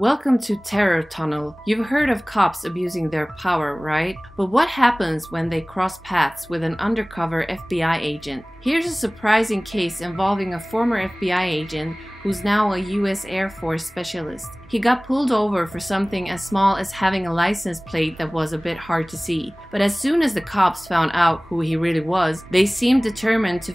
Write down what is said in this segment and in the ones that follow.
Welcome to Terror Tunnel. You've heard of cops abusing their power, right? But what happens when they cross paths with an undercover FBI agent? Here's a surprising case involving a former FBI agent who's now a US Air Force specialist. He got pulled over for something as small as having a license plate that was a bit hard to see. But as soon as the cops found out who he really was, they seemed determined to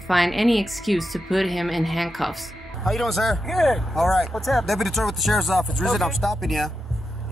find any excuse to put him in handcuffs. How you doing, sir? Good. All right. What's up? Deputy Troy with the sheriff's office. The reason Okay. I'm stopping you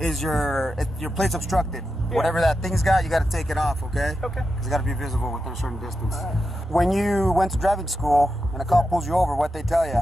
is your your plate's obstructed. Whatever that thing's got, you got to take it off, okay? Okay. Because it got to be visible within a certain distance. When you went to driving school and a cop pulls you over, what they tell you?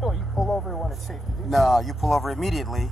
Oh, you pull over when it's safe to do. No, you pull over immediately.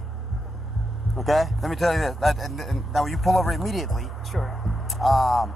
Okay. Let me tell you this. That, and, and now you pull over immediately Sure. um,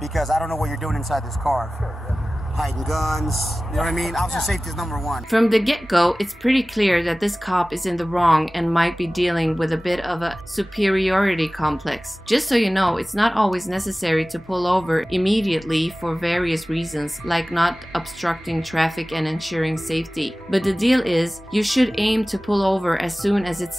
because I don't know what you're doing inside this car. Sure. Yeah. Hiding guns. You know what I mean? Officer safety is number one. From the get go, it's pretty clear that this cop is in the wrong and might be dealing with a bit of a superiority complex. Just so you know, it's not always necessary to pull over immediately for various reasons, like not obstructing traffic and ensuring safety. But the deal is, you should aim to pull over as soon as it's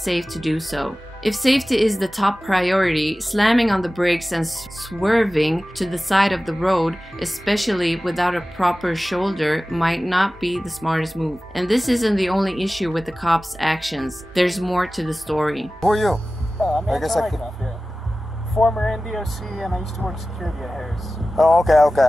safe to do so. If safety is the top priority, slamming on the brakes and swerving to the side of the road, especially without a proper shoulder, might not be the smartest move. And this isn't the only issue with the cops' actions. There's more to the story. Who are you? Oh, I'm I guess I Anton could- Eichhoff, yeah. Former NDOC, and I used to work security at Harrah's. Oh, okay, okay,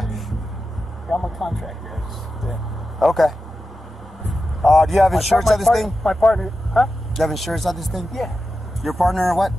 Yeah, I'm a contractor. Yeah. okay. Uh, do you have insurance par- on this my thing? My partner, huh? Do you have insurance on this thing? Yeah. Your partner or what?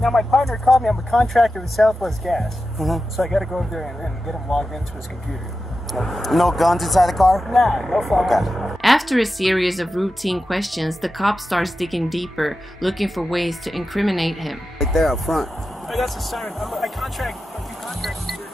Now my partner called me. I'm a contractor with Southwest Gas, Mhm. so I got to go over there and, and get him logged into his computer. No guns inside the car? Nah, no phone. Okay. After a series of routine questions, the cop starts digging deeper, looking for ways to incriminate him. Right there up front. Oh, that's a siren. I'm, I contract. I do contract security.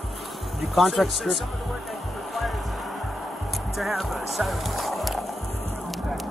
You contract so, so some of the work I requires to have a siren.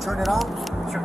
Turn it on. Sure.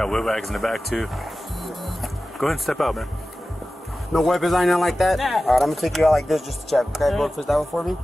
Got wig wags in the back too. Go ahead and step out, man. No weapons or anything like that? Nah. Alright, I'm gonna take you out like this just to check, okay? Go fist that one for me.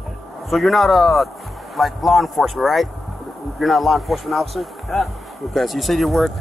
So you're not uh like law enforcement, right? You're not a law enforcement officer? Yeah. Okay, so you said you work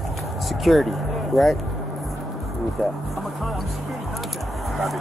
security, right? Okay. I'm a con- I'm a security contractor. Copy.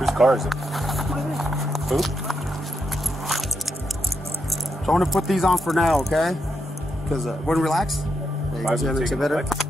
Whose car is it? Who? So I'm gonna put these on for now, okay? Because uh, when relax. There you Might see well that makes it better.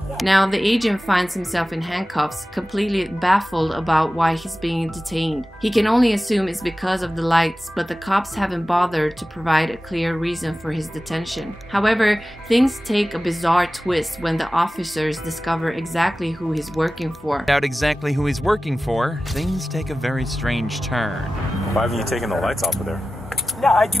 Lights. Now, the agent finds himself in handcuffs, completely baffled about why he's being detained. He can only assume it's because of the lights, but the cops haven't bothered to provide a clear reason for his detention. However, things take a bizarre twist when the officers discover exactly who he's working for. out exactly who he's working for, things take a very strange turn. Why haven't you taken the lights off of there? Yeah, I do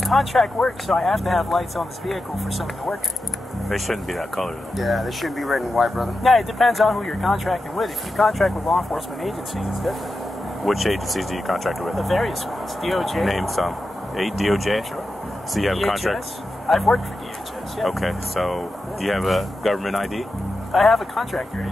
contract work, so I have to have lights on this vehicle for some of the work I. They shouldn't be that color though. Yeah, they shouldn't be red and white, brother. Yeah, it depends on who you're contracting with. If you contract with law enforcement agencies, it's different. Which agencies do you contract with? The various ones. DOJ. Name some. A DOJ. Sure. So you have a DHS. contract. I've worked for DHS, yeah. Okay, so do you have a government ID? I have a contractor ID.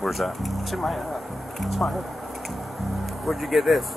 Where's that? It's in my, uh, it's my hood. Where'd you get this?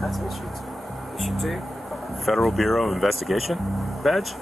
That's issue two. Issue two. Federal Bureau of Investigation badge?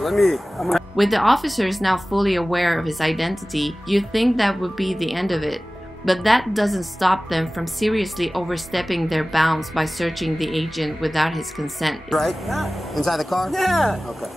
Let me. I'm gonna. With the officers now fully aware of his identity, you'd think that would be the end of it. But that doesn't stop them from seriously overstepping their bounds by searching the agent without his consent. Right? Yeah. Inside the car? Yeah. Okay.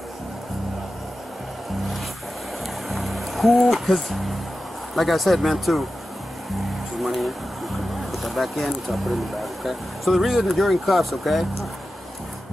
Who? Because, like I said, man, too. There's money here. Put that back in. So I'll put it in the bag. Okay. So the reason that you're in cuffs, okay?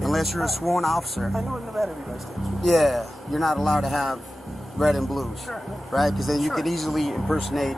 Unless you're a sworn officer, I know in Nevada everybody states. yeah, you're not allowed to have red and blues, Sure. right? Because then you Sure. could easily impersonate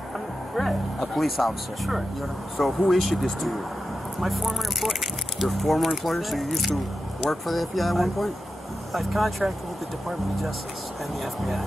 a police officer. Sure. You know? So who issued this to you? My former employer. Your former employer? So you used to work for the FBI at one point? I've contracted with the Department of Justice and the FBI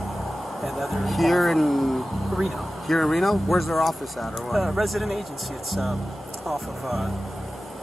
and other Here in Reno. here in Reno? Where's their office at, or what? Uh, resident agency. It's um, off of. Uh,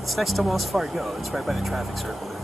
it's next to Wells Fargo. It's right by the traffic circle there.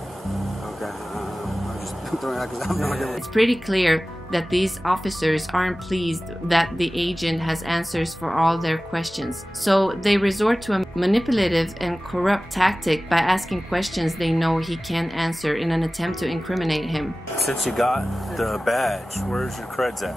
Okay. Uh, I'm just I'm throwing it out because I have no idea. It's pretty clear that these officers aren't pleased that the agent has answers for all their questions. So they resort to a manipulative and corrupt tactic by asking questions they know he can't answer in an attempt to incriminate him. Since you got the badge, where's your creds at?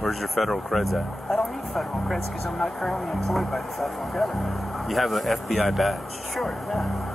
Where's your federal creds at? I don't need federal creds because I'm not currently employed by the federal government. You have an FBI badge. Sure, yeah.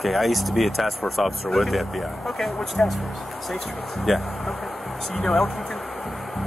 Okay, I used to be a task force officer with the FBI. Okay, which task force? Safe Streets. Yeah, Okay. So you know Elkington?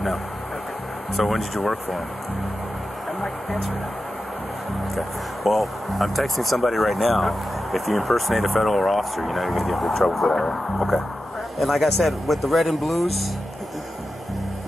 no. Okay. So when did you work for him? I'm not answering that. Okay. Well, I'm texting somebody right now. If you impersonate a federal officer, you know you're gonna get in trouble for that. Right? Okay. And like I said, with the red and blues,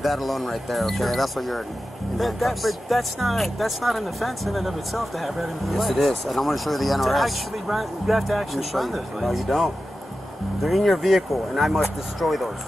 that alone right there, okay? That's what you're That, that, but that's not that's not an offense in and of itself to have red and blue yes, it lights. is. And I'm going to show you the NRS. To NRS. actually run, you have to actually run those No, you don't. They're in your vehicle, and I must destroy those.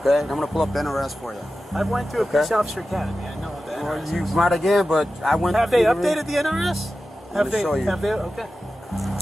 Okay? And I'm going to pull up the NRS for you. I went to a Okay. police officer academy. I know what that Or is. you might again, but I went. Have they through- updated the NRS? Let Have me they? show you. Have they? Okay.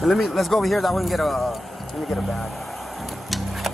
And let me let's go over here. That we can get a let me get a bag.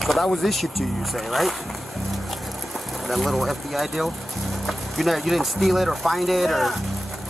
So that was issued to you, you say, right? That little FBI deal. You know, you didn't steal it or find it or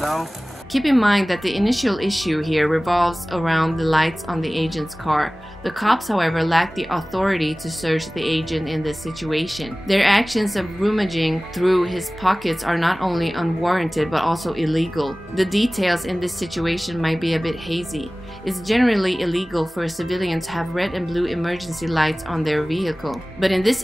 no. Keep in mind that the initial issue here revolves around the lights on the agent's car. The cops, however, lack the authority to search the agent in this situation. Their actions of rummaging through his pockets are not only unwarranted but also illegal. The details in this situation might be a bit hazy. It's generally illegal for a civilian to have red and blue emergency lights on their vehicle. But in this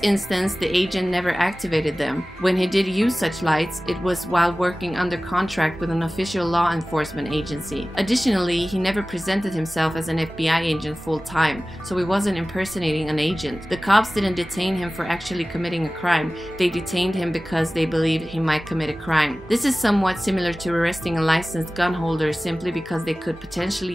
instance, the agent never activated them. When he did use such lights, it was while working under contract with an official law enforcement agency. Additionally, he never presented himself as an FBI agent full time, so he wasn't impersonating an agent. The cops didn't detain him for actually committing a crime, they detained him because they believed he might commit a crime. This is somewhat similar to arresting a licensed gun holder simply because they could potentially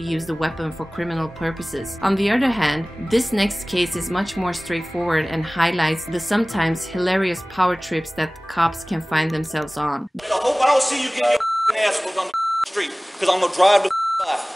use the weapon for criminal purposes. On the other hand, this next case is much more straightforward and highlights the sometimes hilarious power trips that cops can find themselves on. I hope I don't see you get your ass on the street, because I'm gonna drive the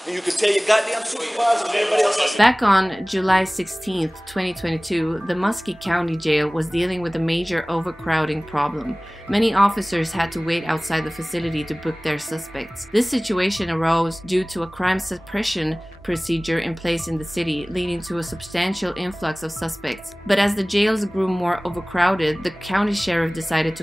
and you can tell your goddamn everybody else Back on July 16, 2022, the Muscogee County Jail was dealing with a major overcrowding problem. Many officers had to wait outside the facility to book their suspects. This situation arose due to a crime suppression procedure in place in the city, leading to a substantial influx of suspects. But as the jails grew more overcrowded, the county sheriff decided to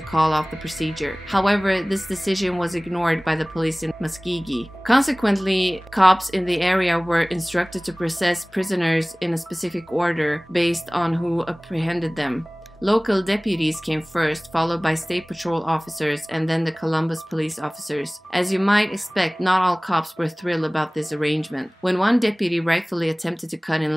call off the procedure. However, this decision was ignored by the police in Muscogee. Consequently, cops in the area were instructed to process prisoners in a specific order based on who apprehended them. Local deputies came first, followed by state patrol officers and then the Columbus police officers. As you might expect, not all cops were thrilled about this arrangement. When one deputy rightfully attempted to cut in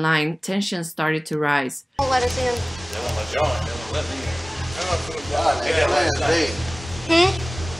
line, tensions started to rise. Won't let us in.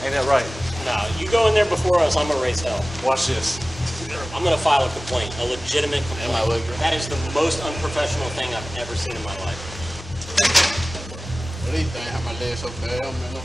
Ain't that right? Nah, you go in there before us, I'm gonna raise hell. Watch this. I'm gonna file a complaint, a legitimate complaint. Am I looking? That is the most unprofessional thing I've ever seen in my life. What do you think? How my legs so bad? I'm no.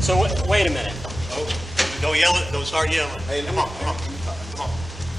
So wait, wait a minute. Oh, don't yell it, don't start yelling. Hey, come on, come on, come on.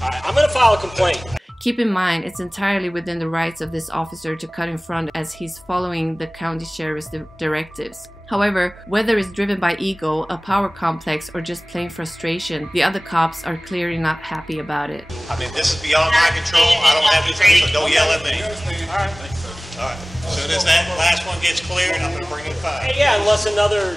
All right, I'm gonna file a complaint. Keep in mind, it's entirely within the rights of this officer to cut in front as he's following the county sheriff's di- directives. However, whether it's driven by ego, a power complex, or just plain frustration, the other cops are clearly not happy about it. I mean, this is beyond my control, I don't have anything, so don't yell at me. All right. All right, soon as that last one gets cleared, I'm gonna bring in five. Hey, yeah, unless another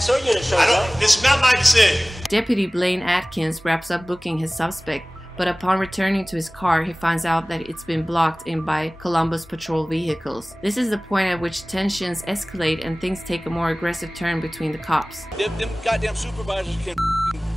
SO unit shows I up. don't, this is not my decision. Deputy Blaine Atkins wraps up booking his suspect, but upon returning to his car, he finds out that it's been blocked in by Columbus patrol vehicles. This is the point at which tensions escalate and things take a more aggressive turn between the cops. Them, them goddamn supervisors can.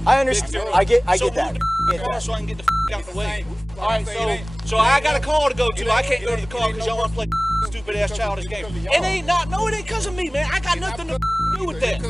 I understand. I get. I so get that. move I the get car that. So I can get the out the way. All right, so so I got a call to go to. I can't go to the car because y'all want to play stupid ass childish game. It ain't not. No, it ain't cause of me, man. I got nothing to do with that.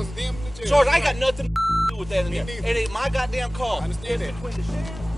Sarge, I got nothing to do with that in there. It ain't my goddamn call. It's between the sheriff and the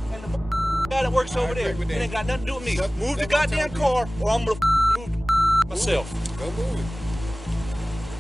guy that works over there. It ain't got nothing to do with me. Move the goddamn car, or I'm gonna move the myself. Go move it.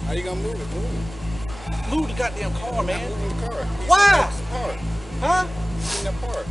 How you gonna move it? Move it. Move the goddamn car, man. Move the car. Why? It's apart. Huh? It's apart.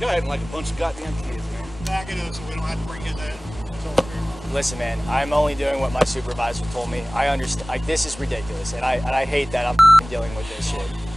Y'all acting like a bunch of goddamn kids, man. Back it up so we don't have to bring his ass. Listen, man, I'm only doing what my supervisor told me. I understand. Like, this is ridiculous, and I and I hate that I'm dealing with this shit.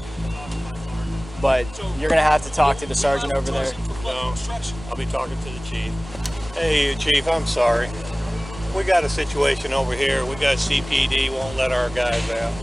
But you're gonna have to talk to the sergeant over there. No, I'll be talking to the chief. Hey, chief, I'm sorry. We got a situation over here. We got CPD won't let our guys out,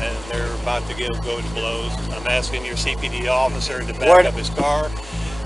and they're about to get go to blows. I'm asking your CPD officer to back up his car,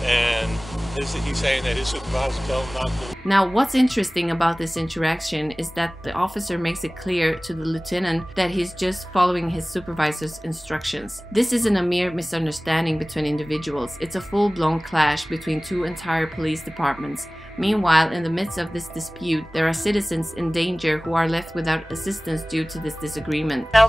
and his, he's saying that his supervisor told him not to. Now, what's interesting about this interaction is that the officer makes it clear to the lieutenant that he's just following his supervisor's instructions. This isn't a mere misunderstanding between individuals, it's a full blown clash between two entire police departments. Meanwhile, in the midst of this dispute, there are citizens in danger who are left without assistance due to this disagreement. No,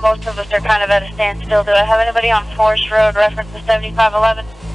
most of us are kind of at a standstill. Do I have anybody on Forest Road reference to 7511?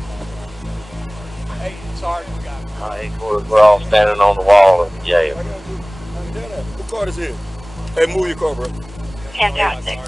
Hey, sergeant, we got. I think we're, we're all standing on the wall of the jail. What car is it? Hey, move your car, bro. Fantastic.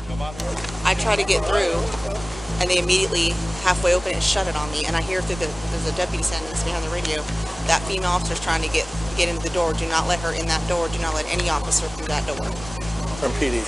I try to get through, and they immediately halfway open it shut it on me. And I hear through the there's a deputy standing next to me on the radio. That female officer's trying to get get into the door. Do not let her in that door. Do not let any officer through that door. From PD.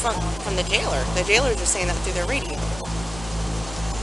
From from the jailer. The jailers are saying that through their radio.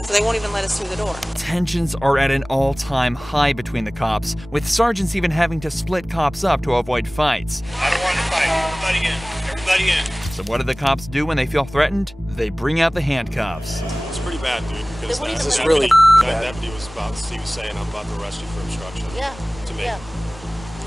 So they won't even let us through the door. Tensions are at an all time high between the cops, with sergeants even having to split cops up to avoid fights. I don't want to fight. Everybody in. Everybody in. So, what do the cops do when they feel threatened? They bring out the handcuffs. It's pretty bad, dude. Because They wouldn't that even deputy, really that deputy was about. He was saying, "I'm about to arrest you for obstruction." Yeah. To me. Yeah.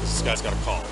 This guy's got a call,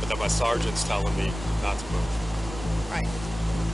but then my sergeant's telling me not to move. Right.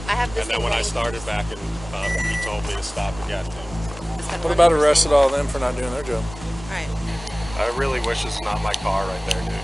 I have this. And then when I started backing up, uh, he told me to stop and get to him. What about arrested all of them for not doing their job? Right. I really wish it's not my car right there, dude.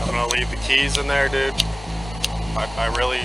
I'm gonna leave the keys in there, dude. I, I really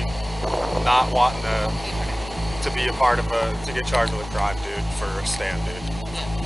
not wanting to to be a part of a to get charged with a crime, dude, for a stand, dude.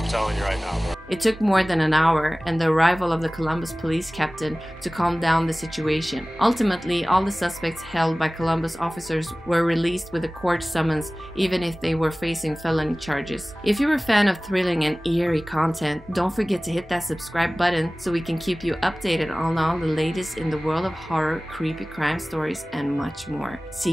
Telling you right now. It took more than an hour and the arrival of the Columbus police captain to calm down the situation. Ultimately, all the suspects held by Columbus officers were released with a court summons, even if they were facing felony charges. If you're a fan of thrilling and eerie content, don't forget to hit that subscribe button so we can keep you updated on all the latest in the world of horror, creepy crime stories, and much more. See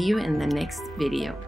you in the next video.